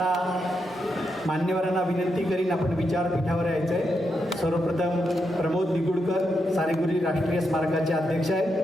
आता मान्यवरांना विनंती करीन आपण विचारपीठावर यायचं आहे सर्वप्रथम प्रमोद निगुडकर सानेगुरुजी राष्ट्रीय स्मारकाचे अध्यक्ष आहे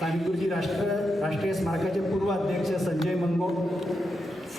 सानेगुरुजी राष्ट्र राष्ट्रीय स्मारकाचे पूर्व अध्यक्ष संजय मंगो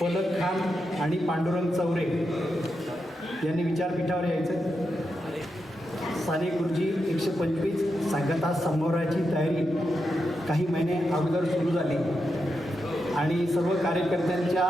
फलक खान आणि पांडुरंग चौरे यांनी विचारपीठावर यायचं आहे साने गुरुजी एकशे पंचवीस सांगता समोराची तयारी काही महिने अगोदर सुरू झाली. आणि सर्व कार्यकर्त्यांच्या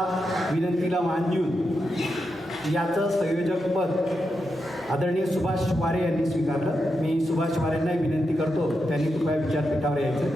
विनंतीला मान देऊन याचं संयोजकपद आदरणीय सुभाष वारे यांनी स्वीकारलं. मी सुभाष वारेंना विनंती करतो त्यांनी कृपया विचारपीठावर यायचं.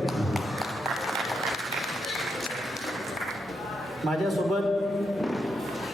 माझ्यासोबत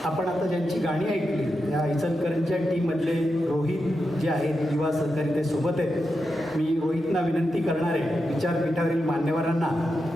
आपण आता ज्यांची गाणी ऐकली या इचलकरंजीच्या टीममधले रोहित जे आहेत युवा सहकारी ते सोबत आहेत मी रोहितना विनंती करणार आहे विचारपीठावरील मान्यवरांना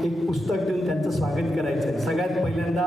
एक पुस्तक देऊन त्यांचं स्वागत करायचं आहे. सगळ्यात पहिल्यांदा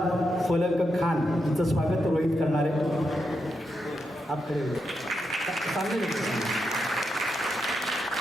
फलक खान हिचं स्वागत रोहित करणार आहे.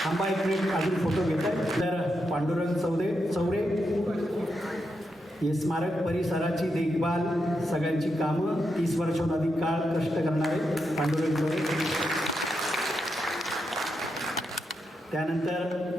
थांबा एक मिनिट अजून फोटो घेत आहे तर पांडुरंग चौदे चौरे. हे स्मारक परिसराची देखभाल सगळ्यांची कामं तीस वर्षाहून अधिक काळ कष्ट करणारे पांडुरंग त्यानंतर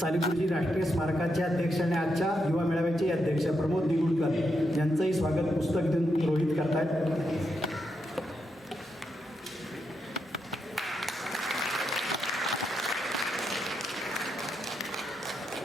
सालिगुरुजी राष्ट्रीय स्मारकाचे अध्यक्ष आणि आजच्या युवा मेळाव्याचे अध्यक्ष प्रमोद दिगुडकर यांचंही स्वागत पुस्तक देऊन रोहित करतायत.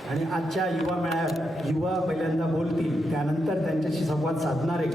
आणि आजच्या युवा मेळ्यात युवा पहिल्यांदा बोलतील त्यानंतर त्यांच्याशी संवाद साधणारे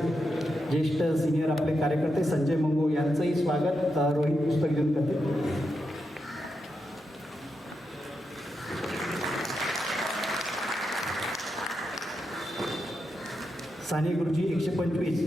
ज्येष्ठ सिनियर आपले कार्यकर्ते संजय मंगो यांचंही स्वागत. रोहित पुस्तक घेऊन करते साने गुरुजी एकशे पंचवीस.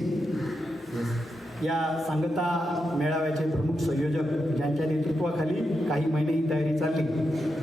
या सांगता मेळाव्याचे प्रमुख संयोजक ज्यांच्या नेतृत्वाखाली काही महिने ही तयारी चालली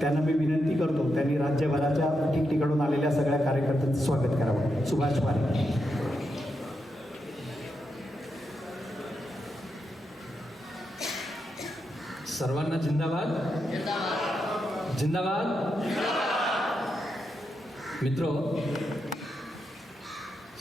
त्यांना मी विनंती करतो त्यांनी राज्यभराच्या ठिकठिकाणून आलेल्या सगळ्या कार्यकर्त्यांचं स्वागत करावं. सुभाष पारे सर्वांना जिंदाबाद. जिंदाबाद. मित्र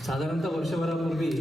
साधारणतः वर्षभरापूर्वी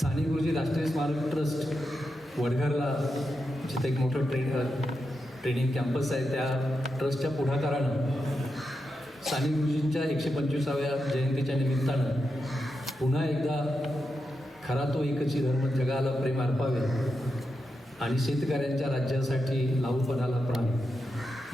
साने गुरुजी राष्ट्रीय स्मारक ट्रस्ट वडघरला जिथे एक मोठं ट्रेन ट्रेनिंग कॅम्पस आहे त्या ट्रस्टच्या पुढाकारानं साने गुरुजींच्या एकशे पंचवीसाव्या जयंतीच्या निमित्तानं पुन्हा एकदा खरा तो एकची धर्म जगाला प्रेम अर्पावे आणि शेतकऱ्यांच्या राज्यासाठी लावूपणाला प्राण.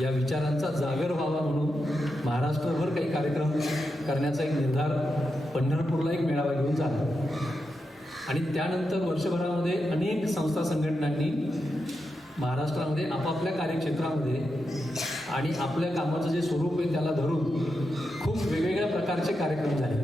या विचारांचा जागर व्हावा म्हणून महाराष्ट्रभर काही कार्यक्रम करण्याचा एक निर्धार पंढरपूरला एक मेळावा घेऊन झाला. आणि त्यानंतर वर्षभरामध्ये अनेक संस्था संघटनांनी महाराष्ट्रामध्ये आपापल्या कार्यक्षेत्रामध्ये आणि आपल्या कामाचं जे स्वरूप आहे त्याला धरून खूप वेगवेगळ्या प्रकारचे कार्यक्रम झाले.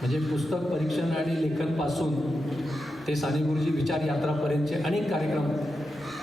म्हणजे पुस्तक परीक्षण आणि लेखनपासून ते साने गुरुजी विचार यात्रापर्यंतचे अनेक कार्यक्रम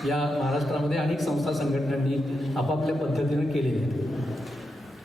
या महाराष्ट्रामध्ये अनेक संस्था संघटनांनी आपापल्या पद्धतीनं केलेले आहेत.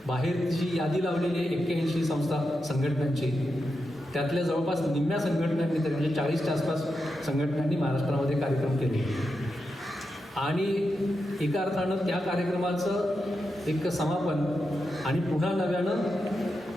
बाहेर जी यादी लावलेली आहे एक्क्याऐंशी संस्था संघटनांची. त्यातल्या जवळपास निम्म्या संघटनांनी तरी म्हणजे चाळीसच्या आसपास संघटनांनी महाराष्ट्रामध्ये कार्यक्रम केले. आणि एका अर्थानं त्या कार्यक्रमाचं एक समापन आणि पुन्हा नव्यानं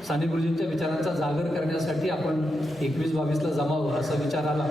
साने गुरुजींच्या विचारांचा जागर करण्यासाठी आपण एकवीस बावीसला जमावं असा विचार आला.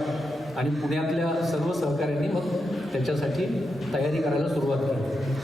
आणि पुण्यातल्या सर्व सहकाऱ्यांनी मग त्याच्यासाठी तयारी करायला सुरुवात केली.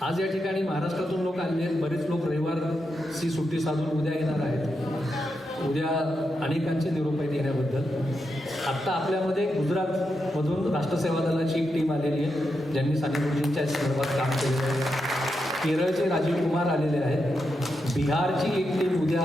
आज या ठिकाणी महाराष्ट्रातून लोक आले आहेत. बरेच लोक रविवारची सुट्टी साधून उद्या येणार आहेत. उद्या अनेकांचे निरोप आहेत येण्याबद्दल आत्ता आपल्यामध्ये गुजरातमधून राष्ट्रसेवा दलाची एक टीम आलेली आहे. ज्यांनी साने गुरुजींच्या संदर्भात काम केलेलं आहे. केरळचे राजीव कुमार आलेले आहेत. बिहारची एक टीम उद्या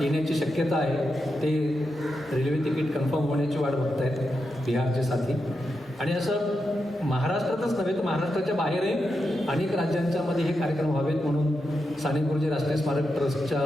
येण्याची शक्यता आहे. ते रेल्वे तिकीट कन्फर्म होण्याची वाट बघत आहेत बिहारचे साथी. आणि असं महाराष्ट्रातच नव्हे तर महाराष्ट्राच्या बाहेरही अनेक राज्यांच्यामध्ये हे कार्यक्रम व्हावेत म्हणून साने गुरुजी राष्ट्रीय स्मारक ट्रस्टच्या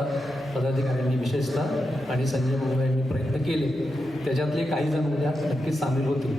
पदाधिकाऱ्यांनी विशेषतः आणि संजय मुंबई यांनी प्रयत्न केले. त्याच्यातले काही जण उद्या नक्कीच सामील होतील.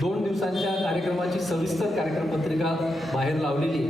दोन दिवसांच्या कार्यक्रमाची सविस्तर कार्यक्रम पत्रिका बाहेर लावलेली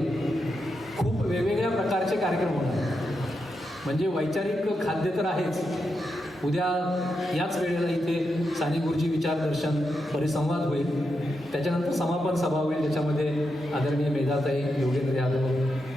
खूप वेगवेगळ्या प्रकारचे कार्यक्रम होणार. म्हणजे वैचारिक खाद्य तर आहेच. उद्या याच वेळेला इथे साने गुरुजी विचारदर्शन परिसंवाद होईल. त्याच्यानंतर समापन सभा होईल ज्याच्यामध्ये आदरणीय मेधाताई योगेंद्र यादव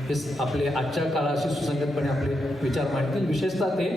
हे आपले आजच्या काळाशी सुसंगतपणे आपले विचार मांडतील. विशेषतः ते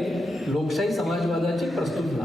लोकशाही समाजवादाची प्रस्तुतला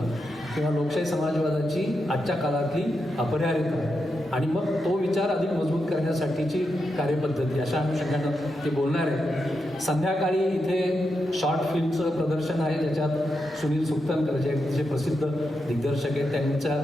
किंवा लोकशाही समाजवादाची आजच्या काळातली अपरिहार्यता आणि मग तो विचार अधिक मजबूत करण्यासाठीची कार्यपद्धती अशा अनुषंगानं ते बोलणार आहे संध्याकाळी इथे शॉर्ट फिल्मचं प्रदर्शन आहे ज्याच्यात सुनील सुक्तनकर जे जे प्रसिद्ध दिग्दर्शक आहेत त्यांच्या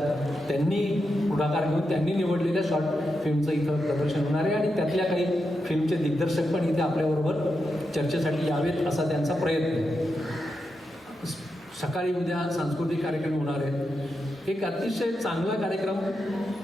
त्यांनी पुढाकार घेऊन त्यांनी निवडलेल्या शॉर्ट फिल्मचं इथं प्रदर्शन होणार आहे. आणि त्यातल्या काही फिल्मचे दिग्दर्शक पण इथे आपल्याबरोबर चर्चेसाठी यावेत असा त्यांचा प्रयत्न आहे. सकाळी उद्या सांस्कृतिक कार्यक्रम होणार आहेत. एक अतिशय चांगला कार्यक्रम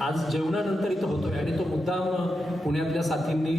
आज जेवणानंतर इथं होतो आहे आणि तो मुद्दाम पुण्यातल्या साथींनी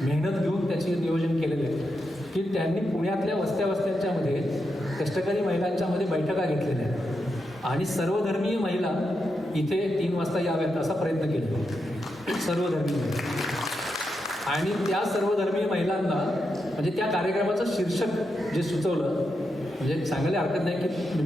मेहनत घेऊन त्याचे नियोजन केलेलं आहे. की त्यांनी पुण्यातल्या वस्त्या वस्त्यांच्यामध्ये कष्टकरी महिलांच्यामध्ये बैठका घेतलेल्या आहेत. आणि सर्वधर्मीय महिला इथे तीन वाजता याव्यात असा प्रयत्न केला सर्वधर्मीय आणि त्या सर्वधर्मीय महिलांना म्हणजे त्या कार्यक्रमाचं शीर्षक जे सुचवलं म्हणजे सांगायला हरकत नाही की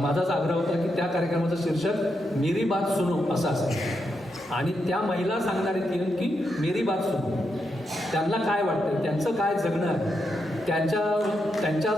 माझाच आग्रह होता की त्या कार्यक्रमाचं शीर्षक मेरी बात सुनो असं असेल आणि त्या महिला सांगणार आहेत की मेरी बात सुनो. त्यांना काय वाटतं त्यांचं काय जगणं आहे? त्यांच्या त्यांच्या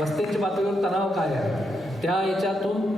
वस्त्यांच्या पातळीवर तणाव काय आहे? त्या याच्यातून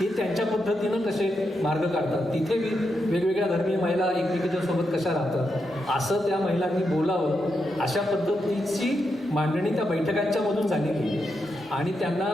ते त्यांच्या पद्धतीनं कसे मार्ग काढतात. तिथे वेगवेगळ्या धर्मीय महिला एकमेकीच्या सोबत कशा राहतात? असं त्या महिलांनी बोलावं अशा पद्धतीची मांडणी त्या बैठकांच्यामधून झाली झालेली आणि त्यांना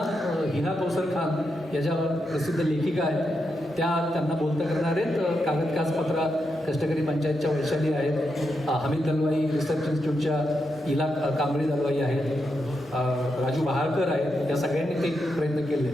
हिना कौसर खान याच्यावर प्रसिद्ध लेखिका आहेत त्या त्यांना बोलता करणार आहेत. कागद कष्टकरी पंचायतच्या वैशाली आहेत. हमीद दलवाई रिसर्च इन्स्टिट्यूटच्या इला कांबळी दलवाई आहेत. राजू बहाळकर आहेत. या सगळ्यांनी ते प्रयत्न केले.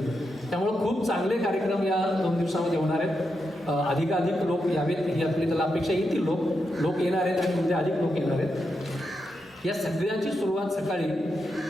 त्यामुळं खूप चांगले कार्यक्रम या दोन दिवसामध्ये होणार आहेत. अधिकाधिक लोक यावेत. ही आपली त्याला अपेक्षा येतील लोक लोक येणार आहेत आणि म्हणजे अधिक लोक येणार आहेत. या सगळ्यांची सुरुवात सकाळी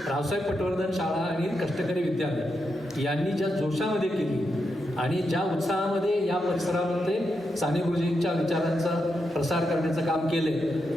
रावसाहेब पटवर्धन शाळा आणि कष्टकरी विद्यालय यांनी ज्या जोशामध्ये केली आणि ज्या उत्साहामध्ये या परिसरामध्ये साने गुरुजींच्या विचारांचा प्रसार करण्याचं काम केले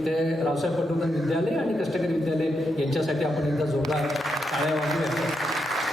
ते रावसाहेब पटोकर विद्यालय आणि कष्टकरी विद्यालय यांच्यासाठी आपण एकदा जोरदार टाळ्या वाजूया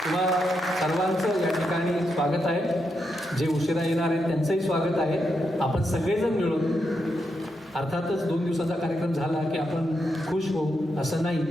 किंवा सर्वांचं या ठिकाणी स्वागत आहे. जे उशिरा येणार आहेत त्यांचंही स्वागत आहे. आपण सगळेजण मिळून अर्थातच दोन दिवसाचा कार्यक्रम झाला की आपण खुश होऊ असं नाही.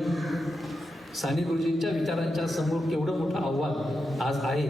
साने गुरुजींच्या विचारांच्या समोर केवढं मोठं आव्हान आज आहे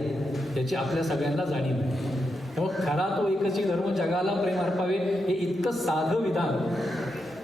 याची आपल्या सगळ्यांना जाणीव आहे. त्यामुळे खरा तो एकची धर्म जगाला प्रेम अर्पावे हे इतकं साधं विधान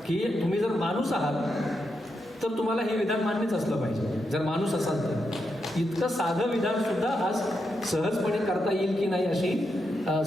की तुम्ही जर माणूस आहात तर तुम्हाला हे विधान मान्यच असलं पाहिजे. जर माणूस असाल तर. इतकं साधं विधानसुद्धा आज सहजपणे करता येईल की नाही अशी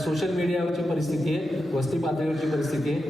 सोशल मीडियावरची परिस्थिती आहे वस्ती पातळीवरची परिस्थिती आहे.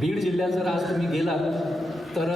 बीड जिल्ह्यात जर आज तुम्ही गेलात तर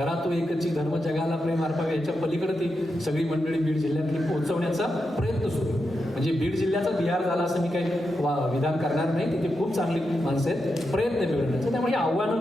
खरा तो एकची धर्म जगाला प्रेम अर्पावे याच्या पलीकडे ती सगळी मंडळी बीड जिल्ह्यातली पोहोचवण्याचा प्रयत्न सुरू म्हणजे बीड जिल्ह्याचा बिहार झाला असं मी काही वा विधान करणार नाही तिथे खूप चांगली माणसं आहेत प्रयत्न मिळवण्याचं त्यामुळे ही आव्हानं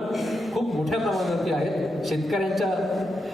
खूप मोठ्या प्रमाणावरती आहेत. शेतकऱ्यांच्या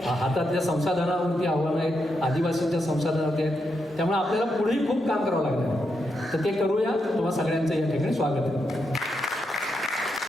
हातातल्या संसाधनावरती आव्हानं आहेत आदिवासींच्या संसाधनावरती आहेत. त्यामुळे आपल्याला पुढेही खूप काम करावं लागणार आहे. तर ते करूया. तुम्हा सगळ्यांचं या ठिकाणी स्वागत आहे.